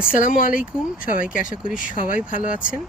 আসসালামু আলাইকুম। সবাইকে আশা করি সবাই ভালো আছেন।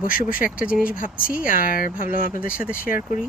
বসে বসে একটা জিনিস ভাবছি আর ভাবলাম আপনাদের সাথে শেয়ার করি।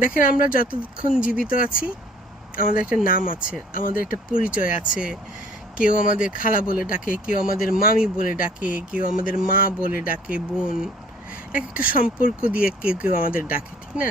দেখেন, আমরা যতক্ষণ জীবিত আছি, আমাদের একটা নাম আছে, আমাদের একটা পরিচয় আছে। কেউ আমাদের খালা বলে ডাকে, কেউ আমাদের মামি বলে ডাকে, কেউ আমাদের মা বলে ডাকে, বোন। এক একটা সম্পর্ক দিয়ে কেউ কেউ আমাদের ডাকে, ঠিক না?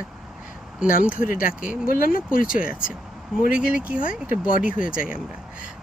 নাম ধরে ডাকে, বললাম না পরিচয় আছে। মরে গেলে কি হয়? একটা বডি হয়ে যাই আমরা।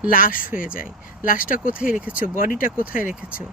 লাশ হয়ে যাই। লাশটা কোথায় রেখেছো? বডিটা কোথায় রেখেছো?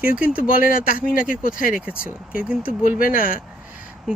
কেউ কিন্তু বলে না, তাহমিনাকে কোথায় রেখেছো? কেউ কিন্তু বলবে না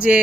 যে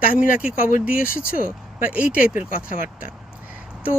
তাহমিনাকে কবর দিয়ে এসেছ? বা এই টাইপের কথাবার্তা। তো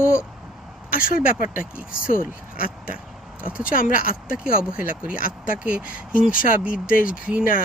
আসল ব্যাপারটা কি? সোল আত্মা। অথচ আমরা আত্মাকে অবহেলা করি। আত্মাকে হিংসা, বিদ্বেষ, ঘৃণা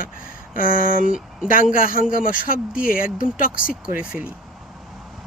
দাঙ্গা, হাঙ্গামা সব দিয়ে একদম টক্সিক করে ফেলি।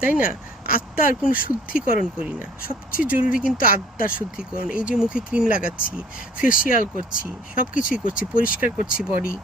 তাই না? আত্মার কোনো শুদ্ধিকরণ করি না। সবচেয়ে জরুরি কিন্তু আত্মার শুদ্ধিকরণ। এই যে মুখে ক্রিম লাগাচ্ছি ফেসিয়াল করছি সব কিছুই করছি, পরিষ্কার করছি বডি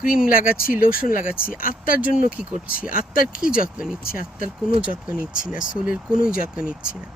ক্রিম লাগাচ্ছি লোশন লাগাচ্ছি, আত্মার জন্য কি করছি? আত্মার কি যত্ন নিচ্ছি? আত্মার কোনো যত্ন নিচ্ছি না সোলের কোনোই যত্ন নিচ্ছি না।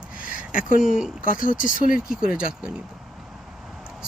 এখন কথা হচ্ছে সোলের কি করে যত্ন নিব?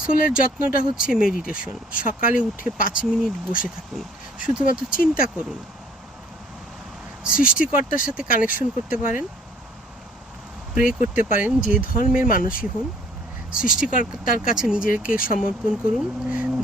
সোলের যত্নটা হচ্ছে মেডিটেশন সকালে উঠে পাঁচ মিনিট বসে থাকুন। শুধুমাত্র চিন্তা করুন। সৃষ্টিকর্তার সাথে কানেকশন করতে পারেন প্রে করতে পারেন, যে ধর্মের মানুষই হন, সৃষ্টিকর্তার কাছে নিজেকে সমর্পণ করুন।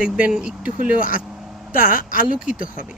দেখবেন একটু হলেও আত্মা আলোকিত হবে।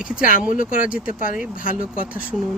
এক্ষেত্রে আমলও করা যেতে পারে, ভালো কথা শুনুন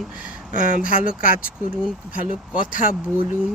ভালো কাজ করুন, ভালো কথা বলুন।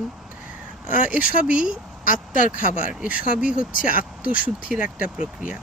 এসবই আত্মার খাবার, এসবই হচ্ছে আত্মশুদ্ধির একটা প্রক্রিয়া।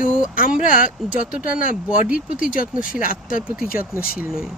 তো আমরা যতটা না বডির প্রতি যত্নশীল, আত্মার প্রতি যত্নশীল নই।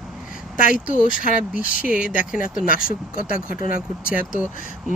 তাই তো সারা বিশ্বে দেখেন এত নাশকতা ঘটনা ঘটছে, এত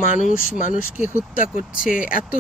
মানুষ, মানুষকে হত্যা করছে, এত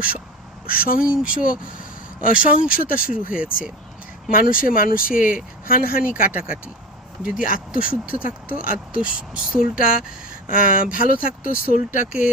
সহিংস, সহিংসতা শুরু হয়েছে। মানুষে মানুষে হানহানি কাটাকাটি। যদি আত্মশুদ্ধ থাকতো আত্ম সোলটা ভালো থাকতো, সোলটাকে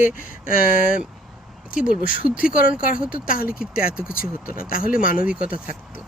কি বলব, শুদ্ধিকরণ করা হতো, তাহলে কিন্তু এত কিছু হতো না। তাহলে মানবিকতা থাকতো।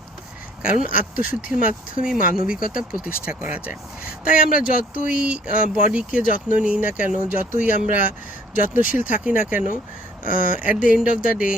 কারণ আত্মশুদ্ধির মাধ্যমে মানবিকতা প্রতিষ্ঠা করা যায়। তাই আমরা যতই বডিকে যত্ন নিই না কেন, যতই আমরা যত্নশীল থাকি না কেন at the end of the day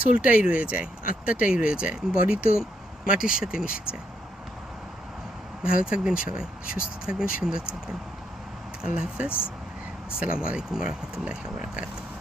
সোলটাই রয়ে যায়, আত্মাটাই রয়ে যায়। বডি তো মাটির সাথে মিশে যায়। ভালো থাকবেন সবাই, সুস্থ থাকবেন, সুন্দর থাকবেন। আল্লাহ হাফেজ। আসসালামু আলাইকুম রহমতুল্লাহ বারকাতুহ।